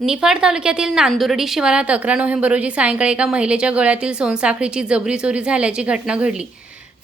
निफाड तालुक्यातील नांदुर्डी शिवारात अकरा नोव्हेंबर रोजी सायंकाळी एका महिलेच्या गळ्यातील सोनसाखळीची जबरी चोरी झाल्याची घटना घडली.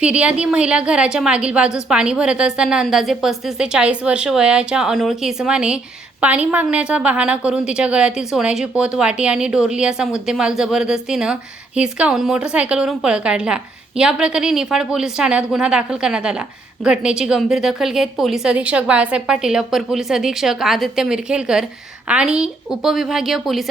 फिर्यादी महिला घराच्या मागील बाजूस पाणी भरत असताना अंदाजे पस्तीस ते चाळीस वर्ष वयाच्या अनोळखी इसमाने पाणी मागण्याचा बहाणा करून तिच्या गळ्यातील सोन्याची पोत वाटी आणि डोरली असा मुद्देमाल जबरदस्तीनं हिसकावून मोटरसायकलवरून पळ काढला. या प्रकरणी निफाड पोलीस ठाण्यात गुन्हा दाखल करण्यात आला. घटनेची गंभीर दखल घेत पोलीस अधीक्षक बाळासाहेब पाटील अप्पर पोलीस अधीक्षक आदित्य मिरखेलकर आणि उपविभागीय पोलीस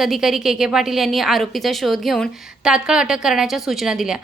अधिकारी के के पाटील यांनी आरोपीचा शोध घेऊन तात्काळ अटक करण्याच्या सूचना दिल्या.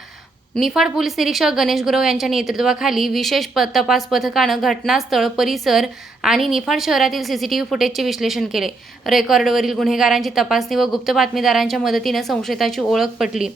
निफाड पोलीस निरीक्षक गणेश गुरव यांच्या नेतृत्वाखाली विशेष प तपास पथकानं घटनास्थळ परिसर आणि निफाड शहरातील सीसीटीव्ही फुटेजचे विश्लेषण केले. रेकॉर्डवरील गुन्हेगारांची तपासणी व गुप्त बातमीदारांच्या मदतीनं संशयिताची ओळख पटली.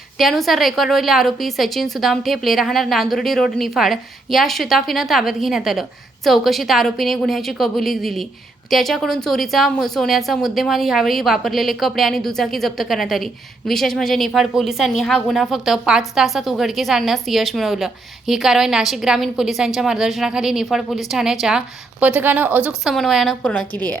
त्यानुसार रेकॉर्डवरील आरोपी सचिन सुदाम ठेपले राहणार नांदुर्डी रोड निफाड या शिताफीनं ताब्यात घेण्यात आलं. चौकशीत आरोपीने गुन्ह्याची कबुली दिली. त्याच्याकडून चोरीचा सोन्याचा मुद्देमाल यावेळी वापरलेले कपडे आणि दुचाकी जप्त करण्यात आली. विशेष म्हणजे निफाड पोलिसांनी हा गुन्हा फक्त पाच तासात उघडकीस आणण्यास यश मिळवलं. ही कारवाई नाशिक ग्रामीण पोलिसांच्या मार्गदर्शनाखाली निफाड पोलीस ठाण्याच्या पथकानं अचूक समन्वयानं पूर्ण केली आहे.